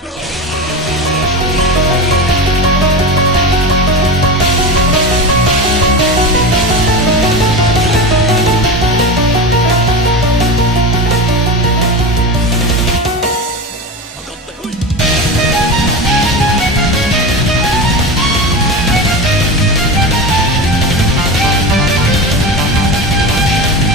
Yeah.